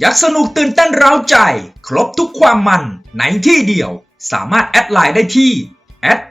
อยากสนุกตื่นเต้นเร้าใจ ครบทุกความมันในที่เดียว สามารถแอดไลน์ได้ที่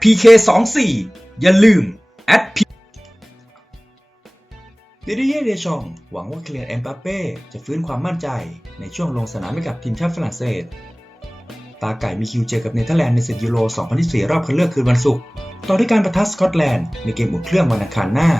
@pk24 อย่าลืม @p ดิดิเย่เดชองหวังว่าเคลียร์เอ็มบัปเป้จะฟื้นความมั่นใจในช่วงลงสนามให้กับทีมชาติฝรั่งเศส ตาไก่มีคิวเจอกับเนเธอร์แลนด์ในศึกยูโร 2024 รอบคัดเลือกคืนวันศุกร์ต่อด้วยการประทัดสกอตแลนด์ในเกมอุ่นเครื่องวันอังคารหน้า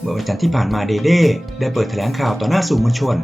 เมื่อวันจันทร์ที่ผ่านมาเดเด้ได้เปิดแถลงข่าวต่อหน้าสื่อมวลชน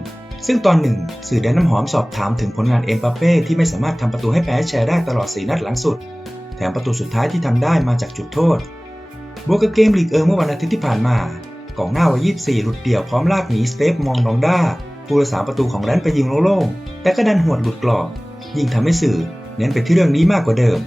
ซึ่งตอนหนึ่งสื่อแดนน้ำหอมสอบถามถึงผลงานเอ็มบัปเป้ที่ไม่สามารถทำประตูให้แพ้แชร์ได้ตลอด 4 นัดหลังสุด แถมประตูสุดท้ายที่ทำได้มาจากจุดโทษบวกกับเกมลีกเอิงเมื่อวันอาทิตย์ที่ผ่านมากองหน้าวัย 24 หลุดเดี่ยวพร้อมลากหนีสเตฟมองดองด้าผู้รักษาประตูของแรนไปยิงโล่งๆแต่ก็ดันหวดหลุดกรอบ ยิ่งทำให้สื่อเน้นไปที่เรื่องนี้มากกว่าเดิม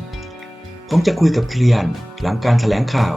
ผมจะคุยกับเคลียนหลังการแถลงข่าว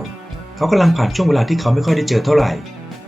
เขากำลังผ่านช่วงเวลาที่เขาไม่ค่อยได้เจอเท่าไหร่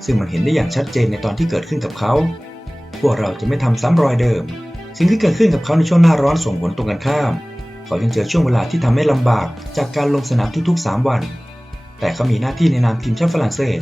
ซึ่งมันเห็นได้อย่างชัดเจนในตอนที่เกิดขึ้นกับเขา พวกเราจะไม่ทำซ้ำรอยเดิม สิ่งที่เกิดขึ้นกับเขาในช่วงหน้าร้อนส่งผลตรงกันข้าม เขายังเจอช่วงเวลาที่ทำให้ลำบากจากการลงสนามทุกๆ 3 วัน แต่เขามีหน้าที่ในนามทีมชาติฝรั่งเศส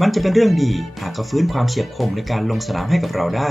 มันจะเป็นเรื่องดีหากเขาฟื้นความเฉียบคมในการลงสนามให้กับเราได้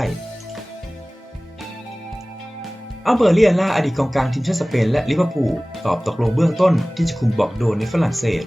อัลเบอร์เลียล่าอดีตกองกลางทีมชาติสเปนและลิเวอร์พูลตอบตกลงเบื้องต้นที่จะคุมบอกโดในฝรั่งเศส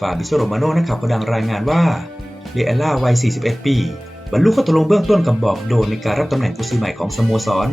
ฟาบิโซโรมาโนนักข่าวกระดังรายงานว่าเลียล่าวัย 41 ปี บรรลุข้อตกลงเบื้องต้นกับบอกโดในการรับตำแหน่งกุซือใหม่ของสโมสร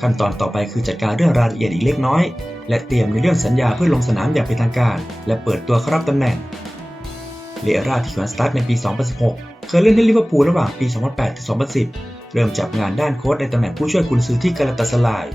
ขั้นตอนต่อไปคือจัดการเรื่องรายละเอียดอีกเล็กน้อย และเตรียมในเรื่องสัญญาเพื่อลงสนามอย่างเป็นทางการ และเปิดตัวเข้ารับตำแหน่งเลอาราที่ขวนสตาร์ทในปี 2016 เคยเล่นให้ลิเวอร์พูลระหว่างปี 2008-2010 เริ่มจับงานด้านโค้ชในตำแหน่งผู้ช่วยกุนซือที่กาลาตาสลาย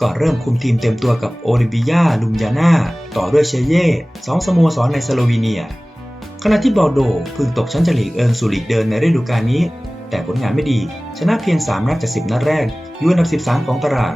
ก่อนเริ่มคุมทีมเต็มตัวกับโอลิมปิยาลุมยาน่าต่อด้วยเชเย่สองสโมสรในสโลวีเนีย ขณะที่บอร์โดเพิ่งตกชั้นจากลีกเอิงสู่ลีกเดินในฤดูกาลนี้ แต่ผลงานไม่ดี ชนะเพียง 3 นัดจาก 10 นัดแรกอยู่อันดับ 13 ของตาราง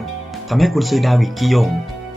ทำให้กุนซือดาวิดกิยง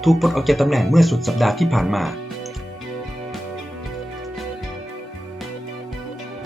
ถูกปลดออกจากตำแหน่งเมื่อสุดสัปดาห์ที่ผ่านมา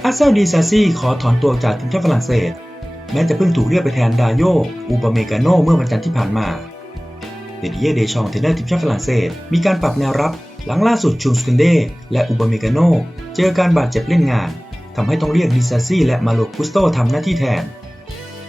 อาเซลดีซาซี่ขอถอนตัวจากทีมชาติฝรั่งเศส แม้จะเพิ่งถูกเรียกไปแทนดาโยอูปาเมกาโนเมื่อวันจันทร์ที่ผ่านมาเดดิเยเดชองเทนเนอร์ทีมชาติฝรั่งเศส มีการปรับแนวรับ หลังล่าสุดชูนสเคนเดและอูปาเมกาโนเจอการบาดเจ็บเล่นงาน ทำให้ต้องเรียกดิซาซี่และมาโลกุสโตทำหน้าที่แทน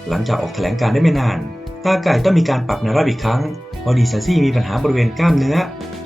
หลังจากออกแถลงการได้ไม่นาน ตาไก่ต้องมีการปรับนวรับอีกครั้งเพราะดิซาซี่มีปัญหาบริเวณกล้ามเนื้อ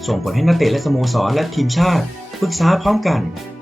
ส่งผลให้นักเตะและสโมสรและทีมชาติปรึกษาพร้อมกัน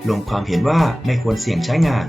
ลงความเห็นว่าไม่ควรเสี่ยงใช้งาน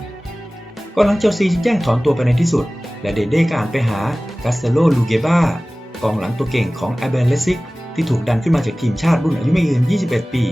ก่อนหลังเชลซีจะแจ้งถอนตัวไปในที่สุด และเดเด้ก็อ่านไปหากาสเตโลลูเกบ้ากองหลังตัวเก่งของแอเบนเลซิกที่ถูกดันขึ้นมาจากทีมชาติรุ่นอายุไม่เกิน 21 ปี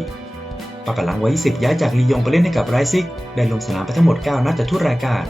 ปากหลังวัย 20 ย้ายจากลียงไปเล่นให้กับไรซิก ได้ลงสนามไปทั้งหมด 9 นัดจากทุกรายการ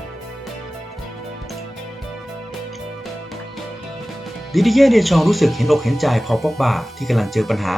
ดิดิเย่เดชองรู้สึกเห็นอกเห็นใจพอปอกบาที่กำลังเจอปัญหา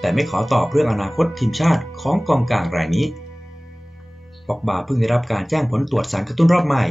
แต่ไม่ขอตอบเรื่องอนาคตทีมชาติของกองกลางรายนี้ปอกบาเพิ่งได้รับการแจ้งผลตรวจสารกระตุ้นรอบใหม่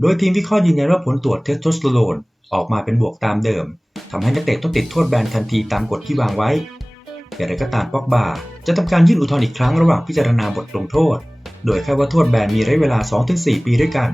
โดยทีมวิเคราะห์ยืนยันว่าผลตรวจเทสโทสเตอโรนออกมาเป็นบวกตามเดิมทำให้นักเตะต้องติดโทษแบนทันทีตามกฎที่วางไว้ อย่างไรก็ตามปอกบาจะทำการยื่นอุทธรณ์อีกครั้งระหว่างพิจารณาบทลงโทษ โดยคาดว่าโทษแบนมีระยะเวลา 2-4 ปีด้วยกัน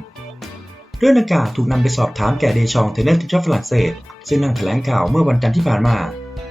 เรื่องดังกล่าวถูกนำไปสอบถามแก่เดชองเทนเนอร์ทีมชาติฝรั่งเศส ซึ่งนั่งแถลงข่าวเมื่อวันจันทร์ที่ผ่านมา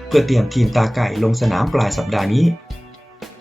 เพื่อเตรียมทีมตาไก่ลงสนามปลายสัปดาห์นี้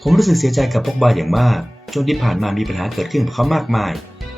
ผมรู้สึกเสียใจกับปอกบาอย่างมากช่วงที่ผ่านมามีปัญหาเกิดขึ้นกับเขามากมาย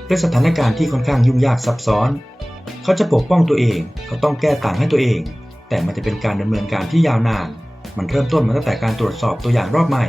ด้วยสถานการณ์ที่ค่อนข้างยุ่งยากซับซ้อน เขาจะปกป้องตัวเอง เขาต้องแก้ต่างให้ตัวเอง แต่มันจะเป็นการดำเนินการที่ยาวนาน มันเริ่มต้นมาตั้งแต่การตรวจสอบตัวอย่างรอบใหม่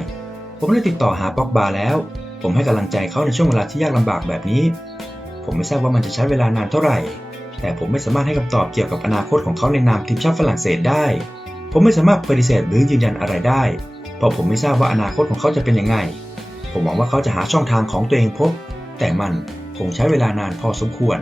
ผมได้ติดต่อหาปอกบาแล้ว ผมให้กำลังใจเขาในช่วงเวลาที่ยากลำบากแบบนี้ ผมไม่ทราบว่ามันจะใช้เวลานานเท่าไหร่ แต่ผมไม่สามารถให้คำตอบเกี่ยวกับอนาคตของเขาในนามทีมชาติฝรั่งเศสได้ ผมไม่สามารถปฏิเสธหรือยืนยันอะไรได้ เพราะผมไม่ทราบว่าอนาคตของเขาจะเป็นยังไง ผมหวังว่าเขาจะหาช่องทางของตัวเองพบ แต่มันคงใช้เวลานานพอสมควร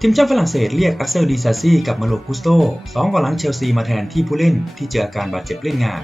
ทีมชาติฝรั่งเศสเรียกอักเซลดีซาซี่กับมาโลกุสโตสองกองหลังเชลซีมาแทนที่ผู้เล่นที่เจออาการบาดเจ็บเล่นงาน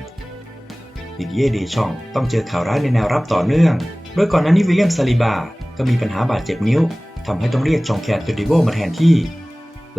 ดิเย่เดชองต้องเจอข่าวร้ายในแนวรับต่อเนื่อง โดยก่อนหน้านี้วิลเลียมซาลิบา ก็มีปัญหาบาดเจ็บนิ้วทำให้ต้องเรียกจองแคร์ตูดิโบมาแทนที่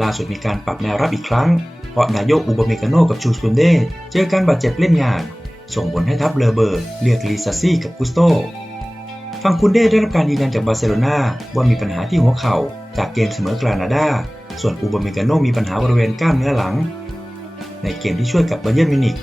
ล่าสุดมีการปรับแนวรับอีกครั้ง เพราะนายกอูบเมกาโนกับชูสกุนเดเจอการบาดเจ็บเล่นงาน ส่งผลให้ทัพเลเบอร์ เรียกลีซาซี่กับกุสโตฟังคุณเดได้รับการยืนยันจากบาร์เซโลนาว่ามีปัญหาที่หัวเข่า จากเกมเสมอกรานาดา ส่วนอูบาเมกาโนมีปัญหาบริเวณกล้ามเนื้อหลัง ในเกมที่ช่วยกับบาเยอร์มิวนิก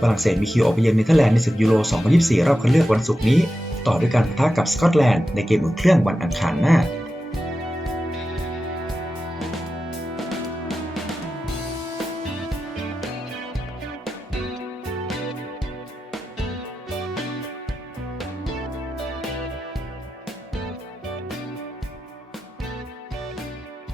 ฝรั่งเศสมีคิวออกไปเยือนเนเธอร์แลนด์ในศึกยูโร 2024 รอบคัดเลือกวันศุกร์นี้ ต่อด้วยการปะทะกับสกอตแลนด์ในเกมอุ่นเครื่องวันอังคารหน้า